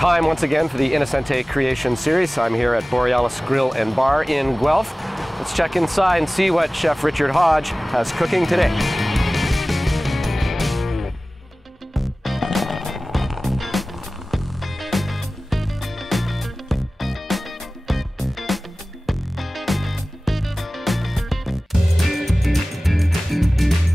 time once again for the Innocente Creation Series. I'm here at Borealis Grill and Bar in Guelph. Let's check inside and see what Chef Richard Hodge has cooking today.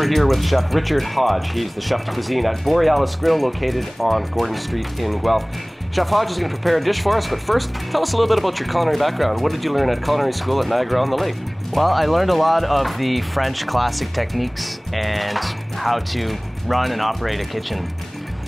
We're here with Chef Richard Hodge. He's the chef de cuisine at Borealis Grill located on Gordon Street in Guelph. Chef Hodge is going to prepare a dish for us, but first, tell us a little bit about your culinary background. What did you learn at culinary school at Niagara on the Lake? Well, I learned a lot of the French classic techniques and how to run and operate a kitchen.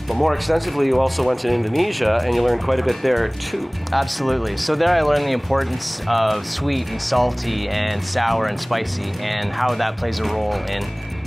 But more extensively, you also went to Indonesia and you learned quite a bit there too. Absolutely. So there I learned the importance of sweet and salty and sour and spicy and how that plays a role in,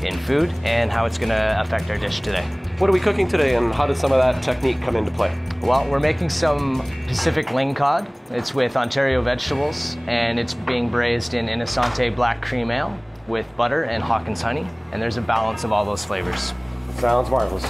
in food and how it's going to affect our dish today. What are we cooking today and how did some of that technique come into play? Well, we're making some Pacific ling cod. It's with Ontario vegetables and it's being braised in Innocente black cream ale with butter and Hawkins honey. And there's a balance of all those flavors. Sounds marvelous.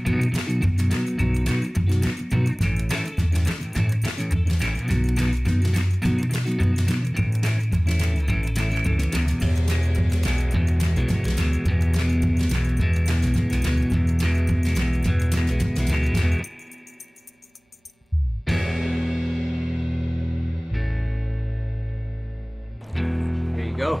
Go.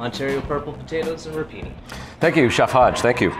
Ontario purple potatoes, and rapini. Thank you, Chef Hodge. Thank you.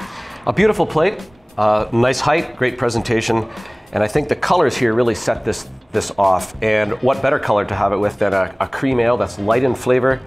A beautiful plate, uh, nice height, great presentation, and I think the colors here really set this this off. And what better color to have it with than a, a cream ale that's light in flavor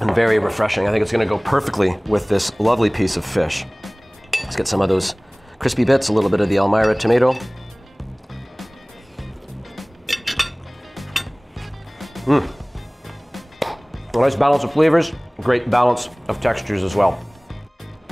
and very refreshing. I think it's going to go perfectly with this lovely piece of fish. Let's get some of those crispy bits, a little bit of the Elmira tomato. Mm. A nice balance of flavors, great balance of textures as well.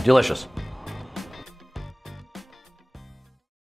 Delicious.